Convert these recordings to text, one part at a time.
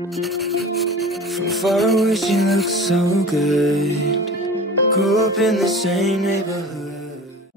From far away she looks so good. Grew up in the same neighborhood.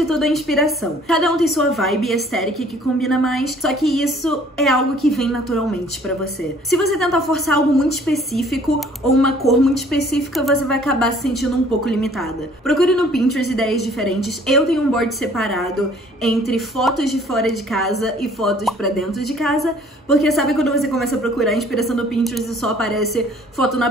De tudo, a inspiração. Cada um tem sua vibe e aesthetic que combina mais, só que isso é algo que vem naturalmente pra você. Se você tentar forçar algo muito específico ou uma cor muito específica, você vai acabar se sentindo um pouco limitada. Procure no Pinterest ideias diferentes. Eu tenho um board separado entre fotos de fora de casa e fotos pra dentro de casa, porque sabe quando você começa a procurar inspiração no Pinterest e só aparece foto na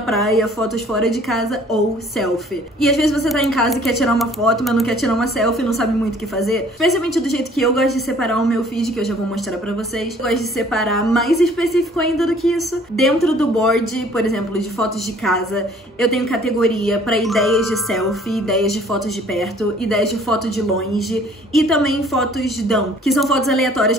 praia, fotos fora de casa ou selfie. E às vezes você tá em casa e quer tirar uma foto, mas não quer tirar uma selfie, não sabe muito o que fazer. Especialmente do jeito que eu gosto de separar o meu feed, que eu já vou mostrar pra vocês. Eu gosto de separar mais específico ainda do que isso. Dentro do board, por exemplo, de fotos de casa, eu tenho categoria pra ideias de selfie, ideias de fotos de perto, ideias de foto de longe e também fotos de dão, que são fotos aleatórias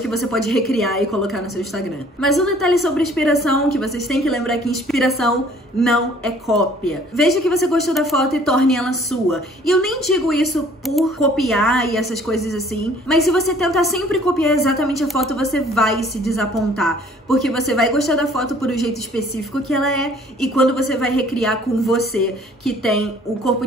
que você pode recriar e colocar no seu Instagram. Mas um detalhe sobre inspiração, que vocês têm que lembrar que inspiração não é cópia. Veja que você gostou da foto e torne ela sua. E eu nem digo isso por copiar e essas coisas assim, mas se você tentar sempre copiar exatamente a foto, você vai se desapontar, porque você vai gostar da foto por um jeito específico que ela é, e quando você vai recriar com você, que tem o corpo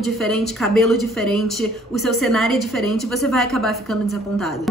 diferente, cabelo diferente, o seu cenário é diferente, você vai acabar ficando desapontado.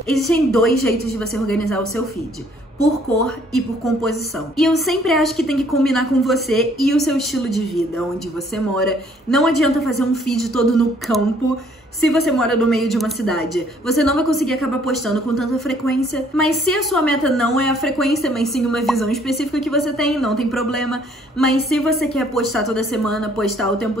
Existem dois jeitos de você organizar o seu feed por cor e por composição. E eu sempre acho que tem que combinar com você e o seu estilo de vida, onde você mora. Não adianta fazer um feed todo no campo se você mora no meio de uma cidade. Você não vai conseguir acabar postando com tanta frequência. Mas se a sua meta não é a frequência, mas sim uma visão específica que você tem, não tem problema. Mas se você quer postar toda semana, postar o tempo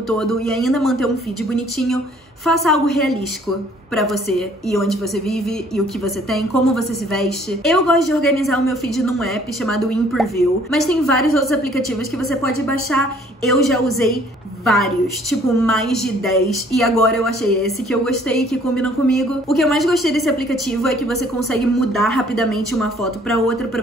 todo e ainda manter um feed bonitinho, faça algo realístico para você e onde você vive e o que você tem, como você se veste. Eu gosto de organizar o meu feed num app chamado Imperview, mas tem vários outros aplicativos que você pode baixar. Eu já usei vários, tipo mais de 10, e agora eu achei esse que eu gostei, que combina comigo. O que eu mais gostei desse aplicativo é que você consegue mudar rapidamente uma foto para outra para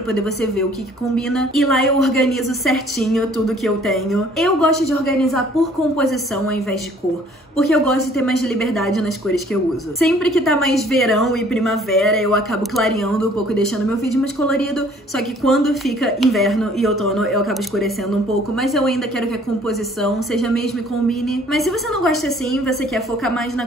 poder você ver o que, que combina. E lá eu organizo certinho tudo que eu tenho. Eu gosto de organizar por composição ao invés de cor, porque eu gosto de ter mais liberdade nas cores que eu uso. Sempre que tá mais verão e primavera, eu acabo clareando um pouco e deixando meu feed mais colorido, só que quando fica inverno e outono, eu acabo escurecendo um pouco, mas eu ainda quero que a composição seja mesmo e combine. Mas se você não gosta assim, você quer focar mais na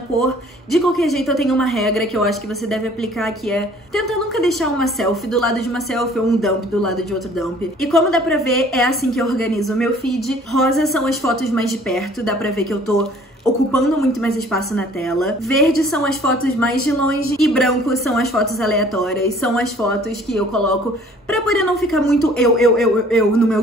cor, de qualquer jeito eu tenho uma regra que eu acho que você deve aplicar, que é tenta nunca deixar uma selfie do lado de uma selfie ou um dump do lado de outro dump. E como dá pra ver, é assim que eu organizo o meu feed. Rosa são as fotos mais de perto, dá pra ver que eu tô ocupando muito mais espaço na tela. Verde são as fotos mais de longe e branco são as fotos aleatórias, são as fotos que eu coloco pra poder não ficar muito eu, eu, eu, eu no meu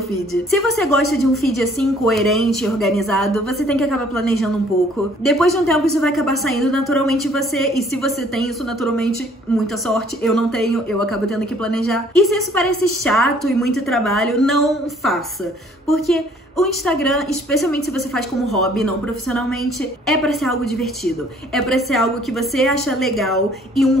feed. Se você gosta de um feed assim, coerente, organizado, você tem que acabar planejando um pouco. Depois de um tempo isso vai acabar saindo naturalmente você, e se você tem isso naturalmente, muita sorte. Eu não tenho, eu acabo tendo que planejar. E se isso parece chato e muito trabalho, não faça. Porque o Instagram, especialmente se você faz como hobby, não profissionalmente, é para ser algo divertido. É para ser algo que você acha legal e um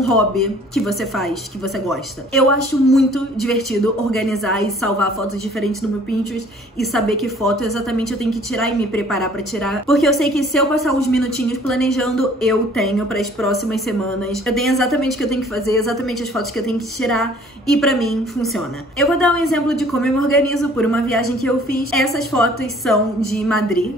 hobby que você faz, que você gosta. Eu acho muito divertido organizar e salvar fotos diferentes no meu Pinterest e saber que foto exatamente eu tenho que tirar e me preparar para tirar, porque eu sei que se eu passar uns minutinhos planejando, eu tenho para as próximas semanas. Eu tenho exatamente o que eu tenho que fazer, exatamente as fotos que eu tenho que tirar e para mim funciona. Eu vou dar um exemplo de como eu me organizo por uma viagem que eu fiz. Essas fotos fotos são de Madrid.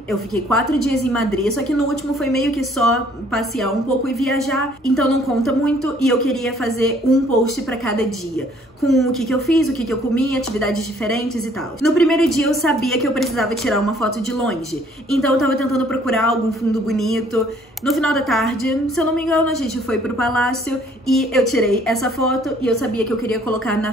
Eu fiquei quatro dias em Madrid, só que no último foi meio que só passear um pouco e viajar, então não conta muito. E eu queria fazer um post para cada dia, com o que, que eu fiz, o que, que eu comi, atividades diferentes e tal. No primeiro dia eu sabia que eu precisava tirar uma foto de longe, então eu tava tentando procurar algum fundo bonito. No final da tarde, se eu não me engano, a gente foi pro palácio e eu tirei essa foto e eu sabia que eu queria colocar na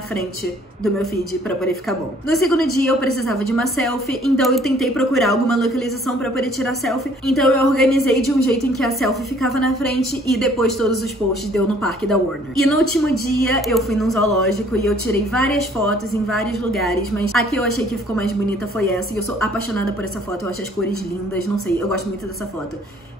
frente do meu feed para poder ficar bom. No segundo dia eu precisava de uma selfie, então eu tentei procurar alguma localização para poder tirar selfie. Então eu organizei de um jeito em que a selfie ficava na frente e depois todos os posts deu no parque da Warner. E no último dia eu fui num zoológico e eu tirei várias fotos em vários lugares, mas a que eu achei que ficou mais bonita foi essa e eu sou apaixonada por essa foto, eu acho as cores lindas, não sei, eu gosto muito dessa foto.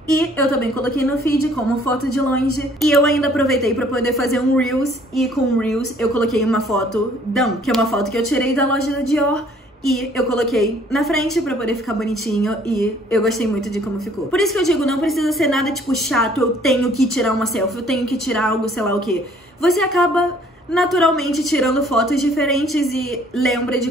E eu também coloquei no feed como foto de longe. E eu ainda aproveitei para poder fazer um Reels. E com o Reels eu coloquei uma foto Dão, que é uma foto que eu tirei da loja da Dior e eu coloquei na frente pra poder ficar bonitinho e eu gostei muito de como ficou. Por isso que eu digo, não precisa ser nada tipo chato, eu tenho que tirar uma selfie, eu tenho que tirar algo, sei lá o que. Você acaba naturalmente tirando fotos diferentes e lembra de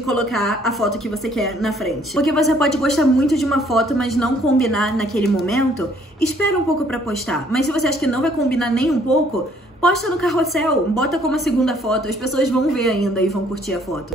colocar a foto que você quer na frente. Porque você pode gostar muito de uma foto, mas não combinar naquele momento, espera um pouco pra postar. Mas se você acha que não vai combinar nem um pouco, posta no carrossel, bota como a segunda foto, as pessoas vão ver ainda e vão curtir a foto.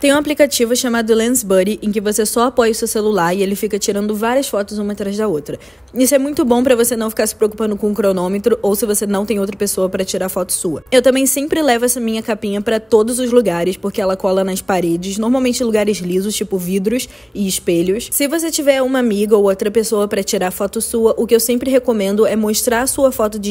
Tem um aplicativo chamado Lens Buddy em que você só apoia o seu celular e ele fica tirando várias fotos uma atrás da outra. Isso é muito bom para você não ficar se preocupando com o cronômetro ou se você não tem outra pessoa para tirar foto sua. Eu também sempre levo essa minha capinha para todos os lugares porque ela cola nas paredes, normalmente lugares lisos, tipo vidros e espelhos. Se você tiver uma amiga ou outra pessoa para tirar foto sua, o que eu sempre recomendo é mostrar a sua foto de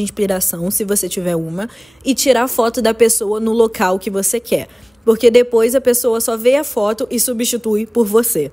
inspiração, se você tiver uma, e tirar foto da pessoa no local que você quer porque depois a pessoa só vê a foto e substitui por você.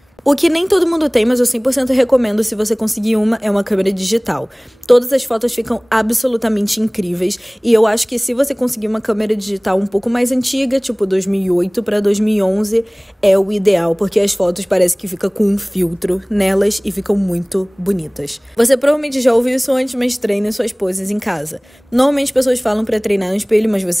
O que nem todo mundo tem, mas eu 100% recomendo se você conseguir uma, é uma câmera digital. Todas as fotos ficam absolutamente incríveis e eu acho que se você conseguir uma câmera digital um pouco mais antiga, tipo 2008 para 2011, é o ideal, porque as fotos parece que fica com um filtro nelas e ficam muito bonitas. Você provavelmente já ouviu isso antes, mas treine suas poses em casa. Normalmente as pessoas falam para treinar no espelho, mas você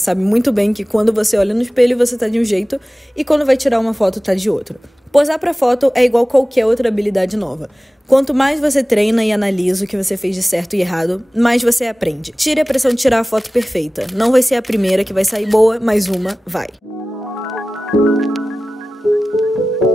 sabe muito bem que quando você olha no espelho você tá de um jeito e quando vai tirar uma foto tá de outro. Posar para foto é igual qualquer outra habilidade nova. Quanto mais você treina e analisa o que você fez de certo e errado, mais você aprende. Tire a pressão de tirar a foto perfeita. Não vai ser a primeira que vai sair boa, mas uma vai.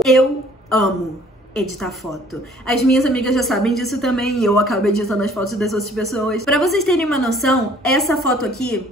Eu amo editar foto. As minhas amigas já sabem disso também e eu acabo editando as fotos das outras pessoas. Para vocês terem uma noção, essa foto aqui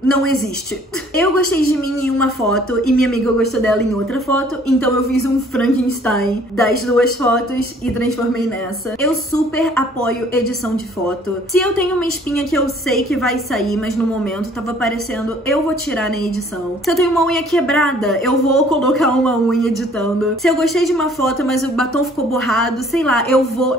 não existe. Eu gostei de mim em uma foto e minha amiga gostou dela em outra foto, então eu fiz um Frankenstein das duas fotos e transformei nessa. Eu super apoio edição de foto. Se eu tenho uma espinha que eu sei que vai sair, mas no momento tava aparecendo, eu vou tirar na edição. Se eu tenho uma unha quebrada, eu vou colocar uma unha editando. Se eu gostei de uma foto, mas o batom ficou borrado, sei lá, eu vou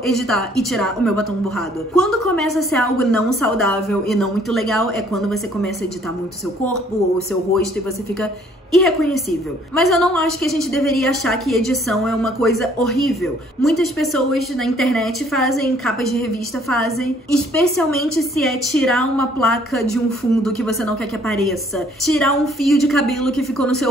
editar e tirar o meu batom borrado. Quando começa a ser algo não saudável e não muito legal, é quando você começa a editar muito seu corpo ou seu rosto e você fica irreconhecível. Mas eu não acho que a gente deveria achar que edição é uma coisa horrível. Muitas pessoas na internet fazem, capas de revista fazem, especialmente se é tirar uma placa de um fundo que você não quer que apareça, tirar um fio de cabelo que ficou no seu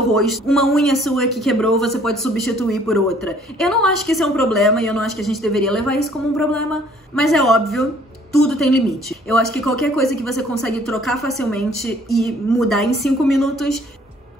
rosto, uma unha sua que quebrou, você pode substituir por outra. Eu não acho que isso é um problema e eu não acho que a gente deveria levar isso como um problema, mas é óbvio tudo tem limite. Eu acho que qualquer coisa que você consegue trocar facilmente e mudar em 5 minutos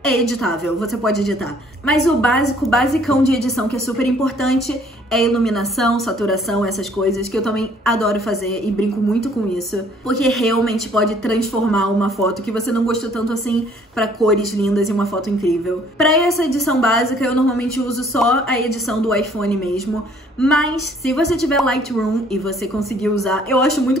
é editável, você pode editar. Mas o básico, basicão de edição que é super importante é iluminação, saturação, essas coisas que eu também adoro fazer e brinco muito com isso, porque realmente pode transformar uma foto que você não gostou tanto assim para cores lindas e uma foto incrível. Para essa edição básica, eu normalmente uso só a edição do iPhone mesmo, mas se você tiver Lightroom e você conseguir usar, eu acho muito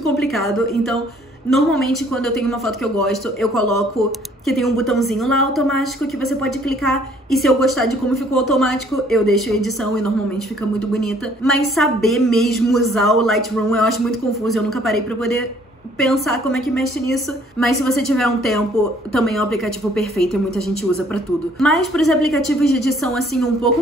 complicado, então Normalmente, quando eu tenho uma foto que eu gosto, eu coloco que tem um botãozinho lá automático que você pode clicar. E se eu gostar de como ficou automático, eu deixo a edição e normalmente fica muito bonita. Mas saber mesmo usar o Lightroom eu acho muito confuso. Eu nunca parei pra poder pensar como é que mexe nisso. Mas se você tiver um tempo, também é um aplicativo perfeito e muita gente usa para tudo. Mas para os aplicativos de edição assim um pouco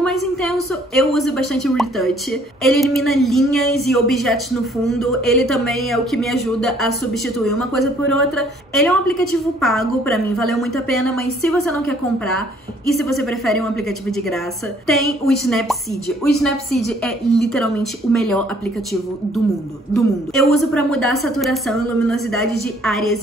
mais intenso, eu uso bastante o Retouch. Ele elimina linhas e objetos no fundo. Ele também é o que me ajuda a substituir uma coisa por outra. Ele é um aplicativo pago, para mim valeu muito a pena, mas se você não quer comprar e se você prefere um aplicativo de graça, tem o Snapseed. O Snapseed é literalmente o melhor aplicativo do mundo, do mundo. Eu uso para mudar a saturação e luminosidade de áreas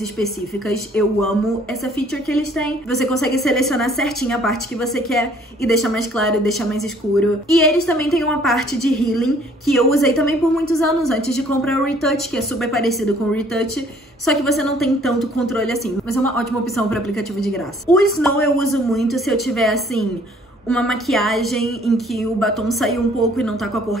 específicas. Eu amo essa feature que eles têm. Você consegue selecionar certinho a parte que você quer e deixar mais claro, deixar mais escuro. E eles também têm uma parte de healing que eu usei também por muitos anos antes de comprar o Retouch, que é super parecido com o Retouch, só que você não tem tanto controle assim. Mas é uma ótima opção para aplicativo de graça. O Snow eu uso muito se eu tiver assim uma maquiagem em que o batom saiu um pouco e não tá com a cor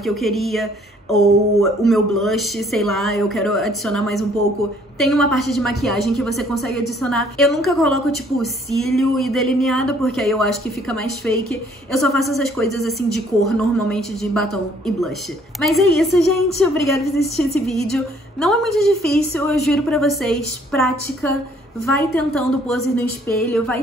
que eu queria, ou o meu blush, sei lá, eu quero adicionar mais um pouco. Tem uma parte de maquiagem que você consegue adicionar. Eu nunca coloco, tipo, cílio e delineado, porque aí eu acho que fica mais fake. Eu só faço essas coisas, assim, de cor, normalmente de batom e blush. Mas é isso, gente. Obrigada por assistir esse vídeo. Não é muito difícil, eu juro pra vocês. Prática vai tentando pose no espelho, vai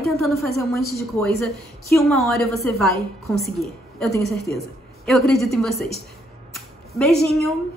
tentando fazer um monte de coisa que uma hora você vai conseguir. Eu tenho certeza. Eu acredito em vocês. Beijinho!